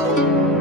Música